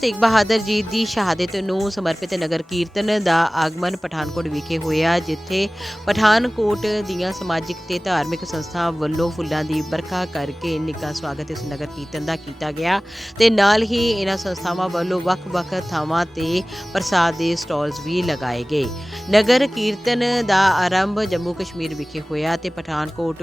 ਤੇਗ ਬਹਾਦਰ ਜੀ ਦੀ ਸ਼ਹਾਦਤ ਨੂੰ ਸਮਰਪਿਤ ਨਗਰ ਕੀਰਤਨ ਦਾ ਆਗਮਨ ਪਠਾਨਕੋਟ ਵਿਖੇ ਹੋਇਆ, ਜਿੱਥੇ ਪਠਾਨਕੋਟ ਦੀਆਂ ਸਮਾਜਿਕ ਤੇ ਧਾਰਮਿਕ ਸੰਸਥਾਵਾਂ ਵੱਲੋਂ ਫੁੱਲਾਂ ਦੀ ਵਰਖਾ ਕਰਕੇ ਨਿੱਘਾ ਸਵਾਗਤ ਇਸ ਨਗਰ ਕੀਰਤਨ ਦਾ ਕੀਤਾ ਗਿਆ ਤੇ ਨਾਲ ਹੀ ਇਹਨਾਂ ਸੰਸਥਾਵਾਂ ਵੱਲੋਂ ਵੱਖ-ਵੱਖ ਥਾਵਾਂ ਤੇ ਪ੍ਰਸਾਦ ਦੇ ਸਟਾਲਸ ਵੀ ਲਗਾਏ ਗਏ। ਨਗਰ ਕੀਰਤਨ ਦਾ ਆਰੰਭ ਜੰਮੂ ਕਸ਼ਮੀਰ ਵਿਖੇ ਹੋਇਆ ਤੇ ਪਠਾਨਕੋਟ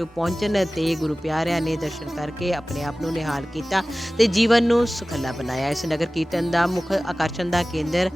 ਪਹੁੰਚਣ ਤੇ ਗੁਰੂ ਪਿਆਰਿਆਂ ਨੇ ਦਰਸ਼ਨ ਕਰਕੇ ਆਪਣੇ ਆਪ ਨੂੰ ਨਿਹਾਲ ਕੀਤਾ ਤੇ ਜੀਵਨ ਨੂੰ ਸੁਖੱਲਾ ਬਣਾਇਆ। ਇਸ ਨਗਰ ਕੀਰਤਨ ਦਾ ਮੁੱਖ ਆਕਰਸ਼ਣ ਦਾ ਕੇਂਦਰ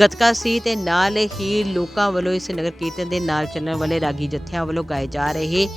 ਗਤਕਾ ਸੀ ਤੇ ਨਾਲ ਹੀ ਲੋਕਾਂ ਵੱਲੋਂ ਇਸ ਨਗਰ ਕੀਰਤਨ ਦੇ ਨਾਲ ਚੱਲਣ ਵਾਲੇ ਰਾਗੀ ਜਥਿਆਂ ਵੱਲੋਂ ਗਾਏ ਜਾ ਰਹੇ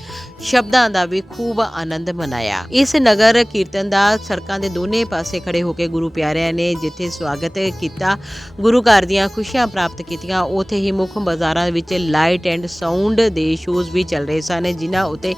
ਸ਼ਬਦਾਂ ਦਾ ਵੀ ਖੂਬ ਆਨੰਦ ਮਨਾਇਆ। ਇਸ ਨਗਰ ਕੀਰਤਨ ਦਾ ਸੜਕਾਂ ਦੇ ਦੋਨੇ ਪਾਸੇ ਖੜੇ ਹੋ ਕੇ ਗੁਰੂ ਪਿਆਰਿਆਂ ਨੇ ਜਿੱਥੇ ਸਵਾਗਤ ਕੀਤਾ, ਗੁਰੂ ਘਰ ਦੀਆਂ ਖੁਸ਼ੀਆਂ ਪ੍ਰਾਪਤ ਕੀਤੀਆਂ, ਉਥੇ ਹੀ ਮੁੱਖ ਬਾਜ਼ਾਰਾਂ ਵਿੱਚ ਲਾਈਟ ਐਂਡ ਸਾਊਂਡ ਦੇ ਸ਼ੋਜ਼ ਵੀ ਚੱਲ ਰਹੇ ਸਨ, ਜਿਨ੍ਹਾਂ ਉਤੇ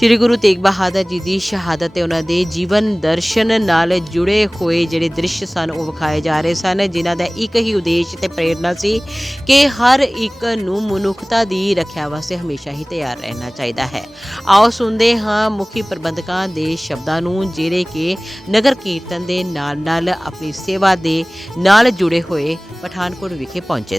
ਸ਼੍ਰੀ ਗੁਰੂ ਤੇਗ ਬਹਾਦਰ ਜੀ ਦੀ ਸ਼ਹਾਦਤ ਤੇ ਉਹਨਾਂ ਦੇ ਜੀਵਨ ਦਰਸ਼ਨ ਨਾਲ ਜੁੜੇ ਹੋਏ ਜਿਹੜੇ ਦ੍ਰਿਸ਼ ਸਨ, ਉਹ ਵਿਖਾਏ ਜਾ ਰਹੇ ਸਨ, ਜਿਨ੍ਹਾਂ ਦਾ ਇੱਕ ਹੀ ਉਦੇਸ਼ ਤੇ ਪ੍ਰੇਰਣਾ ਸੀ ਕਿ ਹਰ ਇੱਕ ਨੂੰ ਮਨੁੱਖਤਾ ਦੀ ਰੱਖਿਆ ਵਾਸਤੇ ਹਮੇਸ਼ਾ ਹੀ ਤਿਆਰ ਰਹਿਣਾ ਚਾਹੀਦਾ ਹੈ। ਆਓ ਸੁਣਦੇ ਹਾਂ ਮੁਖੀ ਪ੍ਰਬੰਧਕਾਂ ਦੇ ਸ਼ਬਦਾਂ ਨੂੰ, ਜਿਹੜੇ ਕਿ ਨਗਰ ਕੀਰਤਨ ਦੇ ਨਾਲ ਨਾਲ ਆਪਣੀ ਸੇਵਾ ਦੇ ਨਾਲ ਜੁੜੇ ਹੋਏ ਪਠਾਨਕੋਟ ਵਿਖੇ ਪਹੁੰਚੇ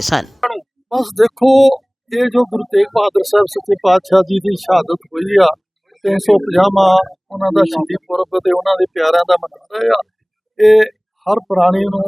ਸਨ। ਬਸ ਦੇਖੋ, ਇਹ ਜੋ ਗੁਰੂ ਤੇਗ ਬਹਾਦਰ ਸਾਹਿਬ ਸੱਚੇ ਪਾਤਸ਼ਾਹ ਜੀ ਦੀ ਸ਼ਹਾਦਤ ਹੋਈ ਆ 350ਵਾਂ ਉਹਨਾਂ ਦਾ ਸ਼ਹੀਦੀ ਪੁਰਬ ਤੇ ਉਹਨਾਂ ਦੇ ਪਿਆਰਿਆਂ ਦਾ ਮਨਾ ਰਹੇ। ਆ ਇਹ ਹਰ ਪ੍ਰਾਣੀ ਨੂੰ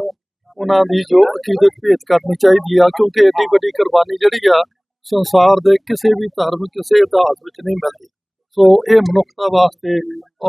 ਉਹਨਾਂ ਦੀ ਜੋ ਅਕੀਦਤ ਭੇਤ ਕਰਨੀ ਚਾਹੀਦੀ ਆ ਕਿਉਂਕਿ ਏਡੀ ਵੱਡੀ ਕੁਰਬਾਨੀ ਜਿਹੜੀ ਆ ਸੰਸਾਰ ਦੇ ਕਿਸੇ ਵੀ ਧਰਮ ਕਿਸੇ ਇਤਿਹਾਸ ਵਿੱਚ ਨਹੀਂ ਮਿਲਦੀ। ਸੋ ਇਹ ਮਨੁੱਖਤਾ ਵਾਸਤੇ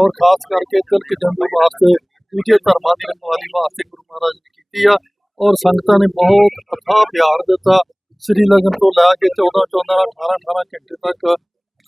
ਔਰ ਖਾਸ ਕਰਕੇ ਤਿਲਕ ਜੰਦੂ ਵਾਸਤੇ ਦੂਜੇ ਧਰਮਾਂ ਦੀ ਰਖਵਾਲੀ ਵਾਸਤੇ ਗੁਰੂ ਮਹਾਰਾਜ ਨੇ ਕੀਤੀ ਆ। ਔਰ ਸੰਗਤਾਂ ਨੇ ਬਹੁਤ ਅਥਾਹ ਪਿਆਰ ਦਿੱਤਾ। ਸ੍ਰੀ ਲਗਨ ਤੋਂ ਲੈ ਕੇ 14 14 18 18 ਘੰਟੇ ਤੱਕ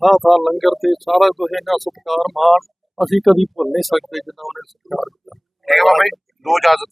ਥਾਂ ਥਾਂ ਲੰਗਰ ਤੇ ਸਾਰਾ ਕੁਝ ਇਹਨਾਂ ਸਤਿਕਾਰ ਮਾਣ ਅਸੀਂ ਕਦੀ ਭੁੱਲ ਨਹੀਂ ਸਕਦੇ ਜਿੰਨਾ ਉਹਨੇ ਸਤਿਕਾਰ ਕੀਤਾ। ਹੈਗਾ ਬਾਬਾ ਜੀ, ਦੋ ਇਜਾਜ਼ਤ।